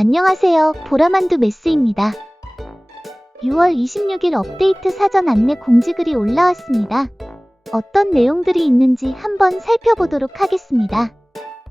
안녕하세요. 보라만두 메스입니다. 6월 26일 업데이트 사전 안내 공지글이 올라왔습니다. 어떤 내용들이 있는지 한번 살펴보도록 하겠습니다.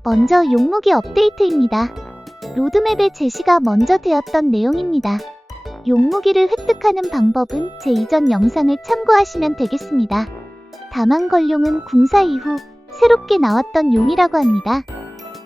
먼저 용무기 업데이트입니다. 로드맵의 제시가 먼저 되었던 내용입니다. 용무기를 획득하는 방법은 제 이전 영상을 참고하시면 되겠습니다. 다만 걸룡은 궁사 이후 새롭게 나왔던 용이라고 합니다.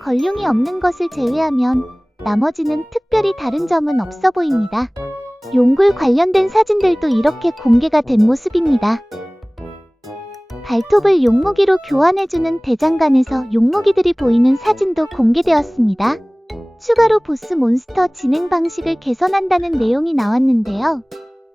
걸룡이 없는 것을 제외하면 나머지는 특별히 다른 점은 없어 보입니다. 용굴 관련된 사진들도 이렇게 공개가 된 모습입니다. 발톱을 용무기로 교환해주는 대장간에서 용무기들이 보이는 사진도 공개되었습니다. 추가로 보스 몬스터 진행 방식을 개선한다는 내용이 나왔는데요.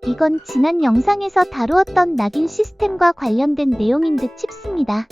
이건 지난 영상에서 다루었던 낙인 시스템과 관련된 내용인 듯 싶습니다.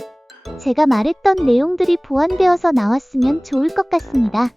제가 말했던 내용들이 보완되어서 나왔으면 좋을 것 같습니다.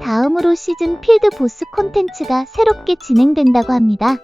다음으로 시즌 필드 보스 콘텐츠가 새롭게 진행된다고 합니다.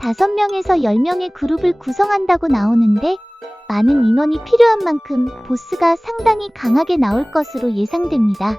5명에서 10명의 그룹을 구성한다고 나오는데 많은 인원이 필요한 만큼 보스가 상당히 강하게 나올 것으로 예상됩니다.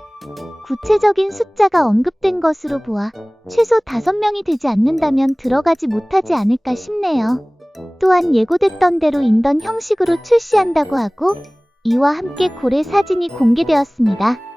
구체적인 숫자가 언급된 것으로 보아 최소 5명이 되지 않는다면 들어가지 못하지 않을까 싶네요. 또한 예고됐던 대로 인던 형식으로 출시한다고 하고 이와 함께 고래 사진이 공개되었습니다.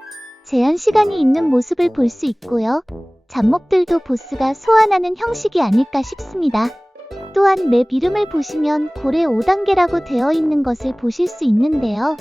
제한 시간이 있는 모습을 볼 수 있고요. 잡목들도 보스가 소환하는 형식이 아닐까 싶습니다. 또한 맵 이름을 보시면 고래 5단계라고 되어 있는 것을 보실 수 있는데요.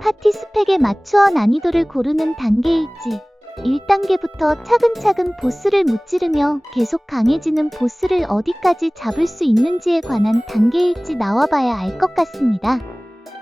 파티 스펙에 맞추어 난이도를 고르는 단계일지 1단계부터 차근차근 보스를 무찌르며 계속 강해지는 보스를 어디까지 잡을 수 있는지에 관한 단계일지 나와봐야 알 것 같습니다.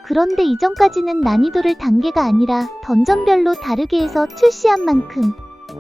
그런데 이전까지는 난이도를 단계가 아니라 던전별로 다르게 해서 출시한 만큼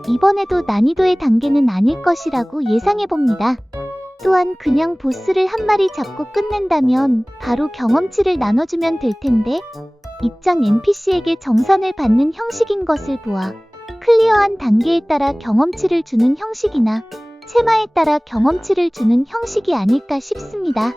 이번에도 난이도의 단계는 아닐 것이라고 예상해봅니다. 또한 그냥 보스를 한 마리 잡고 끝낸다면 바로 경험치를 나눠주면 될 텐데 입장 NPC에게 정산을 받는 형식인 것을 보아 클리어한 단계에 따라 경험치를 주는 형식이나 체마에 따라 경험치를 주는 형식이 아닐까 싶습니다.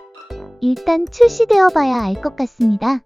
일단 출시되어 봐야 알 것 같습니다.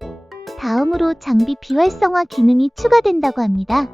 다음으로 장비 비활성화 기능이 추가된다고 합니다.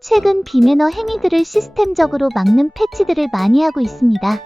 최근 비매너 행위들을 시스템적으로 막는 패치들을 많이 하고 있습니다.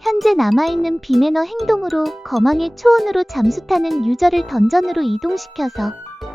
현재 남아있는 비매너 행동으로 거망의 초원으로 잠수 타는 유저를 던전으로 이동시켜서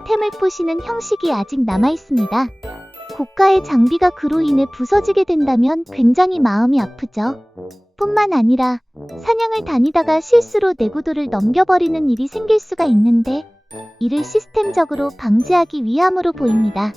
템을 포시는 형식이 아직 남아있습니다. 고가의 장비가 그로 인해 부서지게 된다면 굉장히 마음이 아프죠. 뿐만 아니라 사냥을 다니다가 실수로 내구도를 넘겨버리는 일이 생길 수가 있는데 이를 시스템적으로 방지하기 위함으로 보입니다.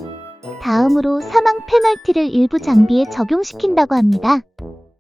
다음으로 사망 페널티를 일부 장비에 적용시킨다고 합니다.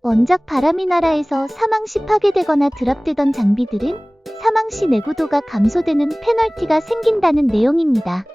원작 바람이 나라에서 사망 시 파괴되거나 드랍되던 장비들은 사망 시 내구도가 감소되는 페널티가 생긴다는 내용입니다.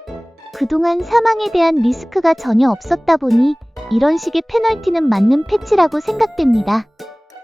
그동안 사망에 대한 리스크가 전혀 없었다 보니 이런 식의 페널티는 맞는 패치라고 생각됩니다.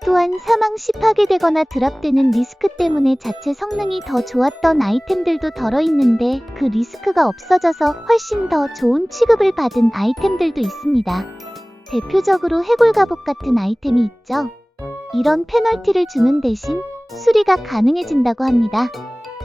또한 사망 시 파괴되거나 드랍되는 리스크 때문에 자체 성능이 더 좋았던 아이템들도 덜어 있는데 그 리스크가 없어져서 훨씬 더 좋은 취급을 받은 아이템들도 있습니다. 대표적으로 해골 갑옷 같은 아이템이 있죠. 이런 페널티를 주는 대신 수리가 가능해진다고 합니다.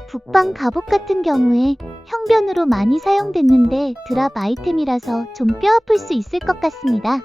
북방 갑옷 같은 경우에 형변으로 많이 사용됐는데 드랍 아이템이라서 좀 뼈아플 수 있을 것 같습니다.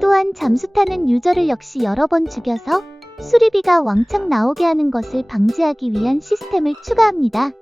또한 잠수 타는 유저를 역시 여러 번 죽여서 수리비가 왕창 나오게 하는 것을 방지하기 위한 시스템을 추가합니다.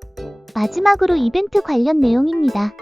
마지막으로 이벤트 관련 내용입니다.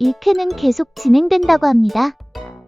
1회는 계속 진행된다고 합니다.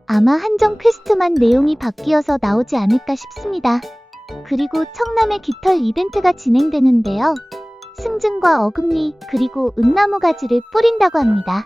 아마 한정 퀘스트만 내용이 바뀌어서 나오지 않을까 싶습니다. 그리고 청남의 깃털 이벤트가 진행되는데요. 승증과 어금니 그리고 은나무 가지를 뿌린다고 합니다.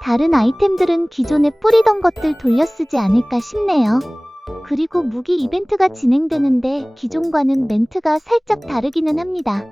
다른 아이템들은 기존에 뿌리던 것들 돌려 쓰지 않을까 싶네요. 그리고 무기 이벤트가 진행되는데 기존과는 멘트가 살짝 다르기는 합니다.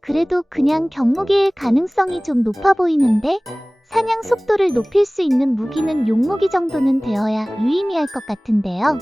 그래도 그냥 경무기일 가능성이 좀 높아 보이는데 사냥 속도를 높일 수 있는 무기는 용무기 정도는 되어야 유의미할 것 같은데요.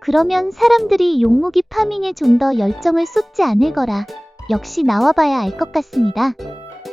그러면 사람들이 용무기 파밍에 좀 더 열정을 쏟지 않을 거라 역시 나와봐야 알 것 같습니다.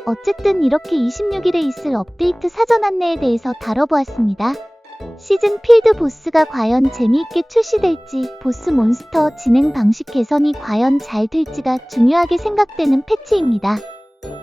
어쨌든 이렇게 26일에 있을 업데이트 사전 안내에 대해서 다뤄보았습니다. 시즌 필드 보스가 과연 재미있게 출시될지 보스 몬스터 진행 방식 개선이 과연 잘 될지가 중요하게 생각되는 패치입니다.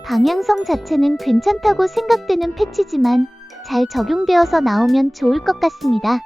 방향성 자체는 괜찮다고 생각되는 패치지만 잘 적용되어서 나오면 좋을 것 같습니다.